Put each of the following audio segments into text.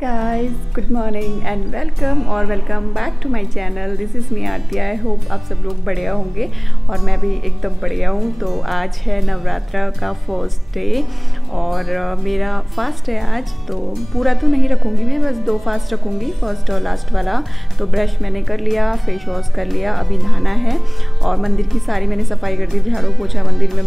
guys good morning and welcome और welcome back to my channel this is me Aarti I hope आप सब लोग बढ़िया होंगे और मैं भी एकदम बढ़िया हूँ। तो आज है नवरात्रा का फ़र्स्ट डे और uh, मेरा फास्ट है आज। तो पूरा तो नहीं रखूँगी मैं बस दो फास्ट रखूँगी फ़र्स्ट और लास्ट वाला। तो ब्रश मैंने कर लिया फेस वॉश कर लिया अभी नहाना है। और मंदिर की सारी मैंने सफ़ाई कर दी झाड़ू पोछा मंदिर में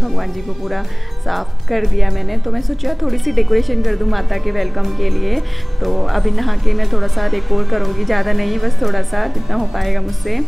भगवान जी को पूरा साफ़ कर दिया मैंने। तो मैं सोचा थोड़ी सी डेकोरेशन कर दूँ माता के वेलकम के लिए। तो अभी नहा के मैं थोड़ा सा डेकोर करूँगी। ज़्यादा नहीं, बस थोड़ा सा जितना हो पाएगा मुझसे।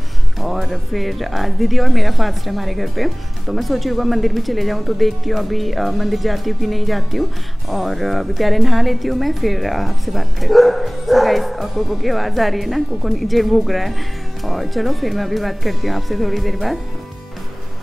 और फिर आज दीदी और मेरा फास्ट है हमारे घर पे। तो मैं सोची हुआ मंदिर भी चले जाऊँ तो देखती हूँ अभी मंदिर जाती हूँ कि नहीं जाती हूँ। और अभी प्यारे नहा लेती हूँ मैं, फिर आपसे बात करती हूँ। तो गाइस कोको की आवाज़ आ रही है ना? कोको नीचे भूख रहा है। और चलो, फिर मैं अभी बात करती हूँ आपसे थोड़ी देर बाद।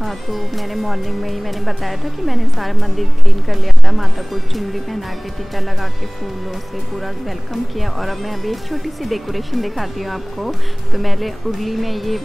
हाँ तो मैंने मॉर्निंग में ही मैंने बताया था कि मैंने सारा मंदिर क्लीन कर लिया था, माता को चुनरी पहना के, टीका लगा के, फूलों से पूरा वेलकम किया। और अब मैं अभी एक छोटी सी डेकोरेशन दिखाती हूँ आपको। तो मैंने उर्ली में ये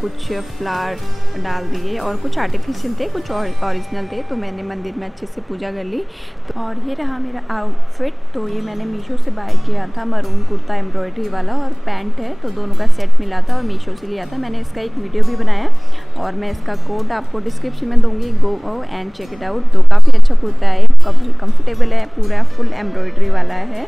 कुछ फ्लावर डाल दिए और कुछ आर्टिफिशियल थे, कुछ ओरिजिनल थे तो मैंने मंदिर में अच्छे से पूजा कर ली। तो और ये रहा मेरा आउटफिट तो ये मैंने मीशो से बाय किया था मरून कुर्ता एम्ब्रॉयडरी वाला और पैंट है तो दोनों का सेट मिला था और मीशो से लिया था। मैंने इसका एक वीडियो भी बनाया और मैं इसका कोड आपको डिस्क्रिप्शन में दूँगी go and check it out तो काफ़ी अच्छा कुर्ता है काफ़ी कंफर्टेबल है, पूरा फुल एम्ब्रॉयडरी वाला है।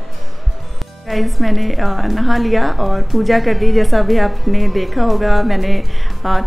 गाइस मैंने नहा लिया और पूजा कर ली जैसा अभी आपने देखा होगा, मैंने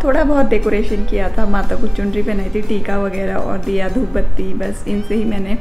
थोड़ा बहुत डेकोरेशन किया था। माता को चुनरी पहनाई थी, टीका वगैरह और दिया धूप बत्ती, बस इनसे ही मैंने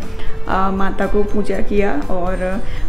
माता को पूजा किया। और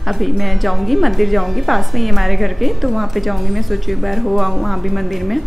अभी मैं जाऊँगी, मंदिर जाऊँगी पास में ही हमारे घर के तो वहाँ पे जाऊँगी मैं, सोचू बार हो आऊँ वहाँ भी मंदिर में।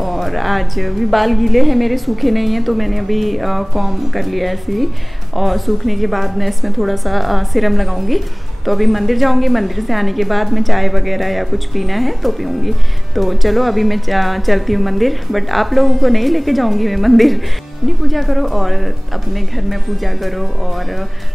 और आज भी बाल गीले हैं, मेरे सूखे नहीं हैं तो मैंने अभी कॉम कर लिया ऐसे ही। और सूखने के बाद मैं इसमें थोड़ा सा सिरम लगाऊँगी। तो अभी मंदिर जाऊँगी, मंदिर से आने के बाद मैं चाय वगैरह या कुछ पीना है तो पीऊँगी। तो चलो अभी मैं चलती हूँ मंदिर, बट आप लोगों को नहीं लेके जाऊँगी मैं मंदिर। अपनी पूजा करो और अपने घर में पूजा करो और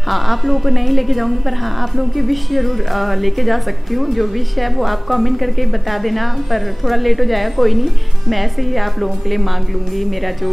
हाँ आप लोगों को नहीं लेके जाऊँगी पर हाँ आप लोगों की विश ज़रूर लेके जा सकती हूँ। जो विश है वो आप कमेंट करके बता देना पर थोड़ा लेट हो जाएगा कोई नहीं। मैं ऐसे ही आप लोगों के लिए मांग लूँगी। मेरा जो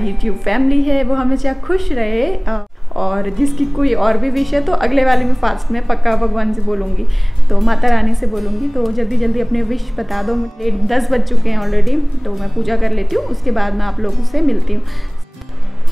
यूट्यूब फैमिली है वो हमेशा खुश रहे आ, और जिसकी कोई और भी विश है तो अगले वाले में फास्ट में पक्का भगवान से बोलूँगी। तो माता रानी से बोलूँगी। तो जल्दी जल्दी अपने विश बता दो। मुझे दस बज चुके हैं ऑलरेडी तो मैं पूजा कर लेती हूँ। उसके बाद मैं आप लोगों से मिलती हूँ।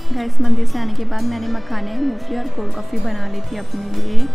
गैस मंदिर से आने के बाद मैंने मखाने मूफली और कोल्ड कॉफ़ी बना ली थी अपने लिए।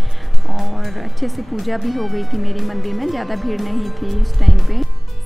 और अच्छे से पूजा भी हो गई थी मेरी मंदिर में ज़्यादा भीड़ नहीं थी उस टाइम पे।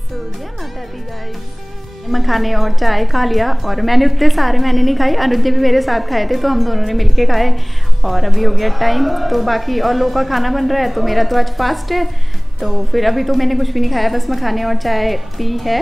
सो माता दी गाइस। मखाने और चाय खा लिया और मैंने उतने सारे मैंने नहीं खाए अनुज ने भी मेरे साथ खाए थे तो हम दोनों ने मिलके खाए। और अभी हो गया टाइम तो बाकी और लोगों का खाना बन रहा है तो मेरा तो आज फास्ट है। तो फिर अभी तो मैंने कुछ भी नहीं खाया बस मखाने और चाय पी है।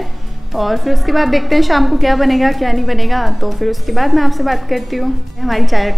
और फिर उसके बाद देखते हैं शाम को क्या बनेगा, क्या नहीं बनेगा। तो फिर उसके बाद मैं आपसे बात करती हूँ। हमारी चाय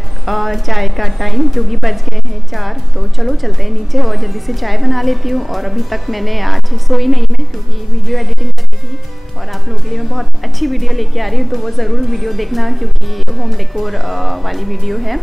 चाय का टाइम क्योंकि बज गए हैं चार। तो चलो चलते हैं नीचे और जल्दी से चाय बना लेती हूँ। और अभी तक मैंने आज सोई नहीं मैं क्योंकि वीडियो एडिटिंग करनी थी। और आप लोगों के लिए मैं बहुत अच्छी वीडियो लेके आ रही हूँ तो वो ज़रूर वीडियो देखना, क्योंकि होम डेकोर वाली वीडियो है।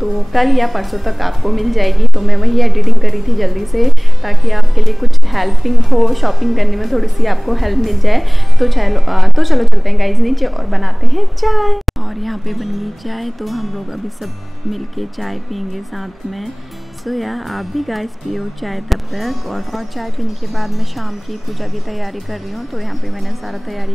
तो कल या परसों तक आपको मिल जाएगी। तो मैं वही एडिटिंग करी थी जल्दी से। ताकि आपके लिए कुछ हेल्पिंग हो शॉपिंग करने में थोड़ी सी आपको हेल्प मिल जाए तो चलो तो चलो चलते हैं गाइज़ नीचे और बनाते हैं चाय। और यहाँ पे बन गई चाय तो हम लोग अभी सब मिलके चाय पियेंगे साथ में। सो या आप भी गाइस पियो चाय तब तक। और और चाय पीने के बाद मैं शाम की पूजा की तैयारी कर रही हूँ तो यहाँ पे मैंने सारा तैयारी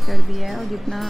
कर दिया है। और जितना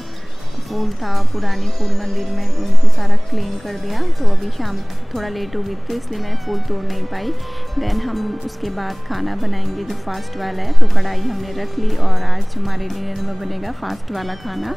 फूल था, पुराने फूल मंदिर में उनको सारा क्लीन कर दिया। तो अभी शाम थोड़ा लेट हो गई थी, इसलिए मैं फूल तोड़ नहीं पाई। देन हम उसके बाद खाना बनाएँगे जो फास्ट वाला है तो कढ़ाई हमने रख ली और आज हमारे डिनर में बनेगा फास्ट वाला खाना।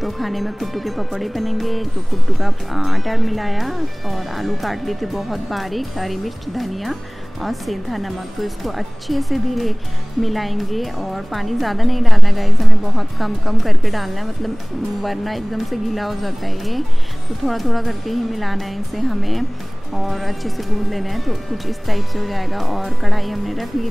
तो खाने में कुट्टू के पकौड़े बनेंगे तो कुट्टू का आटा मिलाया और आलू काट लिए थे बहुत बारीक, हरी मिर्च, धनिया और सीधा नमक। तो इसको अच्छे से धीरे मिलाएँगे और पानी ज़्यादा नहीं डालना गाइस हमें बहुत कम कम करके डालना है मतलब वरना एकदम से गीला हो जाता है ये। तो थोड़ा थोड़ा करके ही मिलाना है इसे हमें। और अच्छे से गूंद लेना है तो कुछ इस टाइप से हो जाएगा। और कढ़ाई हमने रख ली,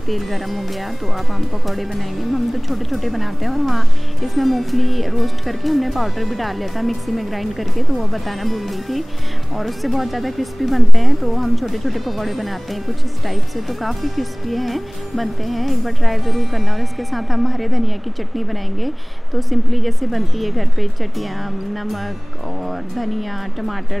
तेल गर्म हो गया तो अब हम पकौड़े बनाएँगे। हम तो छोटे छोटे बनाते हैं और हाँ इसमें मूंगफली रोस्ट करके हमने पाउडर भी डाल लिया था मिक्सी में ग्राइंड करके तो वो बताना भूल गई थी। और उससे बहुत ज़्यादा क्रिस्पी बनते हैं तो हम छोटे छोटे पकौड़े बनाते हैं कुछ इस टाइप से तो काफ़ी क्रिस्पी हैं, बनते हैं। एक बार ट्राई ज़रूर करना और इसके साथ हम हरे धनिया की चटनी बनाएँगे। तो सिंपली जैसे बनती है घर पर चटिया, नमक और धनिया, टमाटर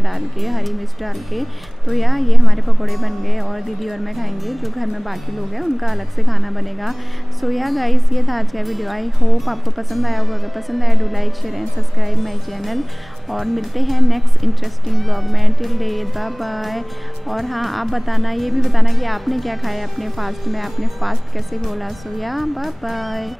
डाल के, हरी मिर्च डाल के तो तो या, ये हमारे पकौड़े बन गए और दीदी और मैं खाएँगे, जो घर में बाकी लोग हैं, उनका अलग से खाना बनेगा। सो या गाइस ये था आज का वीडियो आई होप आपको पसंद आया होगा। अगर पसंद आया do like share and subscribe my channel और मिलते हैं नेक्स्ट इंटरेस्टिंग ब्लॉग में. टिल डे बाय और हाँ आप बताना, ये भी बताना कि आपने क्या खाया अपने फास्ट में, आपने फास्ट कैसे खोला सो या बाय